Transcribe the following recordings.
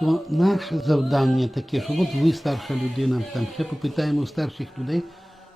то наше завдання таке, що от ви старша людина, там ще попитаємо старших людей,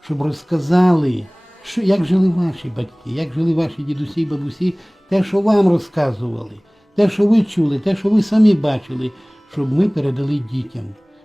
щоб розказали, що, як жили ваші батьки, як жили ваші дідусі і бабусі, те, що вам розказували, те, що ви чули, те, що ви самі бачили, щоб ми передали дітям,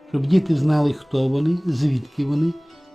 щоб діти знали, хто вони, звідки вони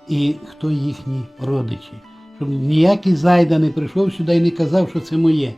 і хто їхні родичі. Щоб ніякий зайда не прийшов сюди і не казав, що це моє.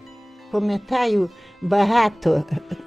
Пам'ятаю багато,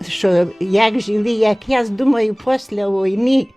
що як жили, як я думаю, після війни,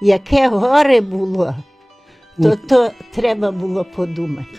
яке горе було, то, то треба було подумати.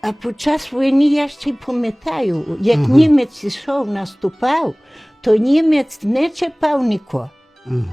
А під час війни я ще й пам'ятаю, як Ага. німець йшов, наступав, то німець не чіпав нікого. Ага.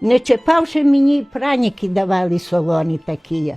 Не чіпавши мені, праніки давали солоні такі.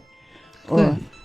О.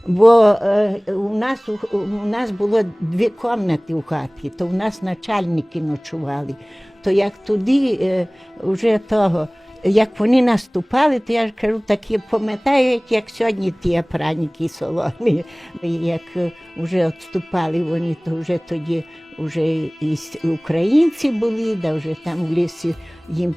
бо е, у, нас, у, у нас було дві кімнати у хаті, то у нас начальники ночували. То як тоді е, вже того, як вони наступали, то я ж кажу, такі пам'ятаю, як сьогодні ті праніки солоні. Як е, вже відступали вони, то вже тоді вже і українці були, да вже там в лісі їм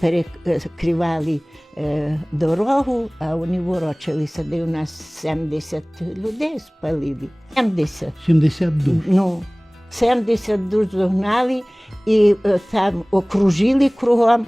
перекривали е, дорогу, а вони ворочалися, де у нас 70 людей спалили. 70. 70 душ. Ну, 70 душ загнали і е, там окружили кругом.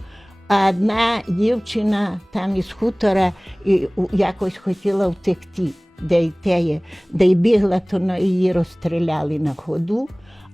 А одна дівчина там із хутора і, якось хотіла втекти, де й теє, де й бігла, то на її розстріляли на ходу,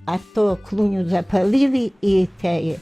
а то клуню запалили і теє.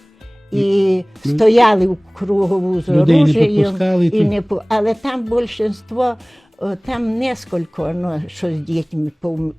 І Ну, стояли в кругову з оружієм, і не але там більшинство, о, там несколько, ну, що з дітьми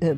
е,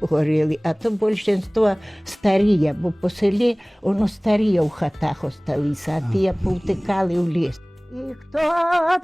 погоріли, а то більшинство старі, бо по селі воно старі в хатах осталися, а ті повтикали в ліс. І хто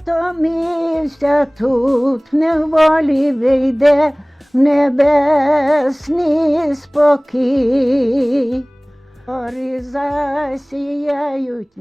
томився тут, не в волі вийде в небесний спокій. Гори засіяють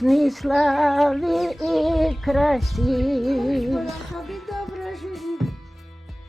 небесні слави і красі. Тобі добре жили.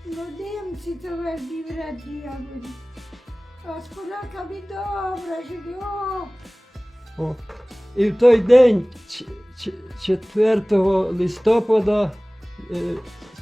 Людинці то верді вредні ябоді. А з поляками добре жили. О, О. І в той день, ч- ч- 4 листопада, е,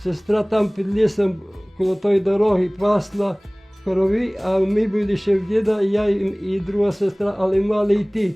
сестра там під лісом коло тої дороги пасла корові, а ми були ще в діда, і я і друга сестра, але мали йти.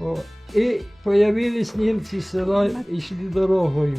О. І появились німці з села і йшли дорогою.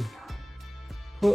Е,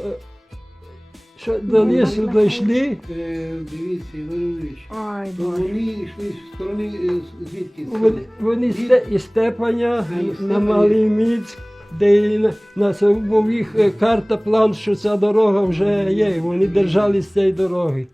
Що до лісу дійшли, Е, Дивіться, Іван Іванович, то вони йшли з сторони е, звідки? Вони, вони із Степаня на. Малий Міць, де на, цьому їх карта, план, що ця дорога вже є. Вони держались цієї дороги.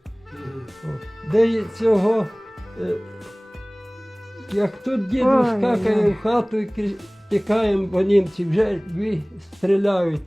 Де цього, як тут дід Ой, скакає ой. в хату і тікаємо, бо німці вже дві стріляють.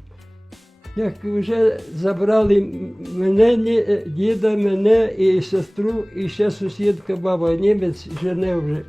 Як вже забрали мене, ні- е, діда, мене і сестру, і ще сусідка баба, німець жене вже.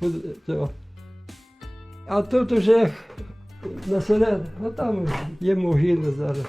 під- то. А тут уже насеред, а там є могила зараз.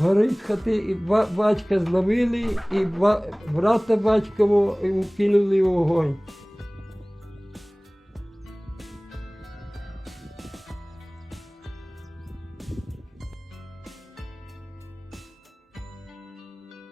Горить хати, і ба- батька зловили, і ба- брата батькового кинули в вогонь.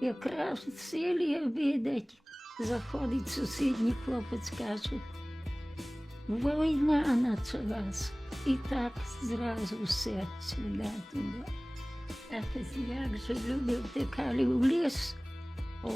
Якраз в видать, заходить сусідній хлопець, каже, війна почалась. І так зразу все сюди, туди. А як же люди втекали в ліс, о,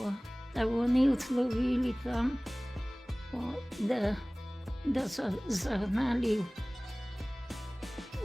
а вони зловили там, о, де, де за- загнали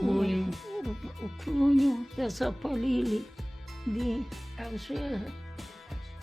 у, у, у клуню, де запалили, де, а вже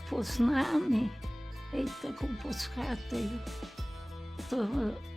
познани, і таку посхатою, то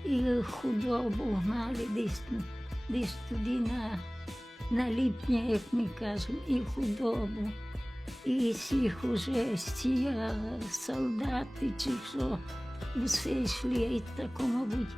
і худобу гнали десь, десь туди на, на ліпня, як ми кажемо, і худобу. І всіх уже ці солдати чи що, все йшли, і тако, мабуть,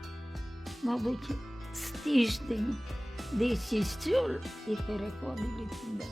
мабуть, з тиждень десь із і переходили туди.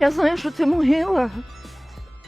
Я знаю, що це могила.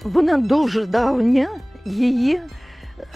Вона дуже давня. Її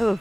е,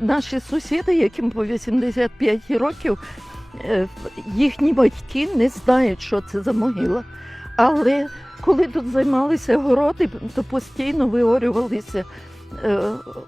наші сусіди, яким по 85 років, е, їхні батьки не знають, що це за могила. Але коли тут займалися городи, то постійно виорювалися е,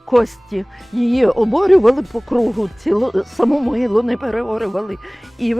кості. Її оборювали по кругу, цілу, саму могилу не переорювали. І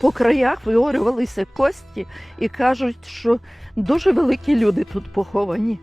по краях виорювалися кості і кажуть, що дуже великі люди тут поховані.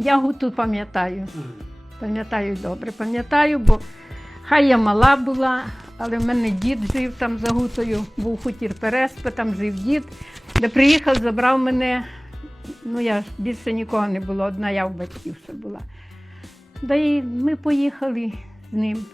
Я гуту пам'ятаю. Пам'ятаю добре, пам'ятаю, бо хай я мала була, але в мене дід жив там за гутою, був хутір Переспа, там жив дід, де приїхав, забрав мене. Ну, я більше нікого не було, одна я в батьків ще була. Да і ми поїхали з ним.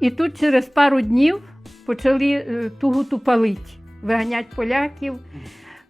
І тут через пару днів почали е, ту гуту палити, виганять поляків.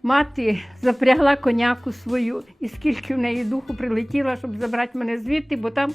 Мати запрягла коняку свою, і скільки в неї духу прилетіла, щоб забрати мене звідти, бо там,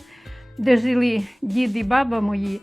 де жили дід і баба мої,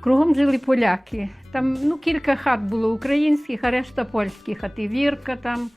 кругом жили поляки. Там ну, кілька хат було українських, а решта польські хати. Вірка там,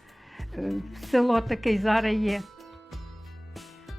е, село таке зараз є.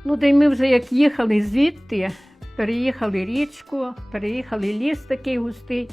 Ну, й ми вже як їхали звідти, переїхали річку, переїхали ліс такий густий.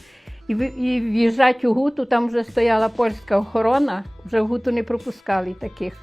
І, і в'їжджать у гуту, там вже стояла польська охорона, вже в гуту не пропускали таких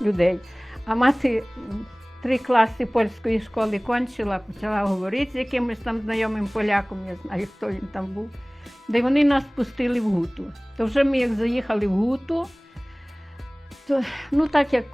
людей. А мати три класи польської школи кончила, почала говорити з якимось там знайомим поляком, я знаю, хто він там був. Де вони нас пустили в гуту. То вже ми як заїхали в гуту, то ну так як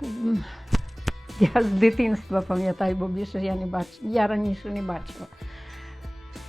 я з дитинства пам'ятаю, бо більше я не бачила, я раніше не бачила.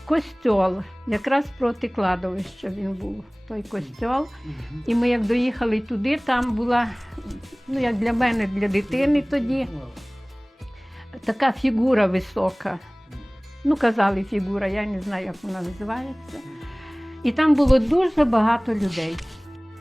Костьол, якраз проти кладовища він був, той костьол. І ми як доїхали туди, там була, ну як для мене, для дитини тоді, така фігура висока. Ну, казали фігура, я не знаю, як вона називається. І там було дуже багато людей.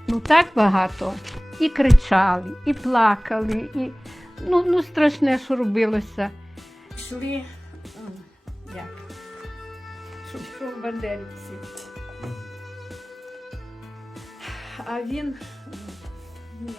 Ну так багато. І кричали, і плакали, і ну, ну страшне, що робилося. Йшли? Щоб йшов бандерівці. А він м, ну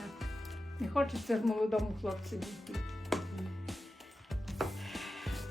не хочеться ж молодому хлопцю йти.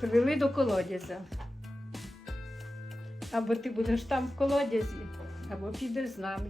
Привели до колодязя. Або ти будеш там в колодязі, або підеш з нами.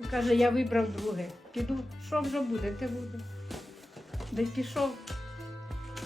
Він каже, я вибрав друге. Піду, що вже буде, те буде. Де пішов.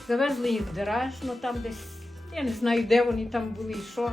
Завезли їх в Деражно, там десь, я не знаю, де вони там були і що.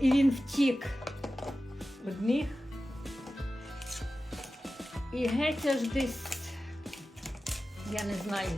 І він втік одних. І геть аж десь, я не знаю,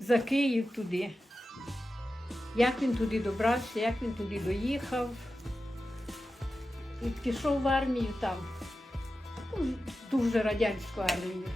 за Київ туди. Як він туди добрався, як він туди доїхав. І пішов в армію там. Ну, Дуже радянську армію.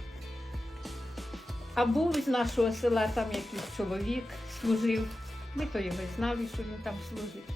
А був із нашого села там якийсь чоловік служив. Ми то його знали, що він там служить.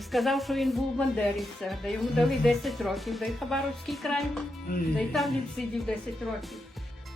Сказав, що він був бандерівця, де йому дали 10 років, де й Хабаровський край, де й там він сидів 10 років.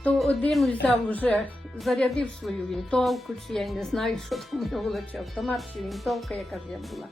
То один взяв вже, зарядив свою вінтовку, чи я не знаю, що там нього було, чи автомат, чи вінтовка, яка ж я була.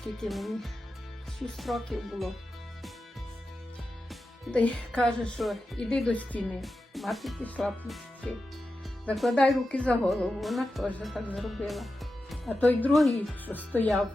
Скільки мені? Шість років було. Й каже, що іди до стіни. Мати пішла пустити. Закладай руки за голову, вона теж так зробила. А той другий, що стояв,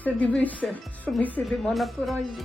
все дивився, що ми сидимо на порозі.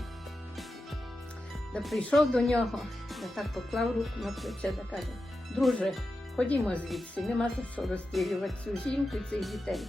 Та прийшов до нього, та так поклав руку на плече та каже, друже, ходімо звідси, нема за що розстрілювати цю жінку і цих дітей.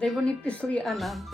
Та й вони пішли, а нам.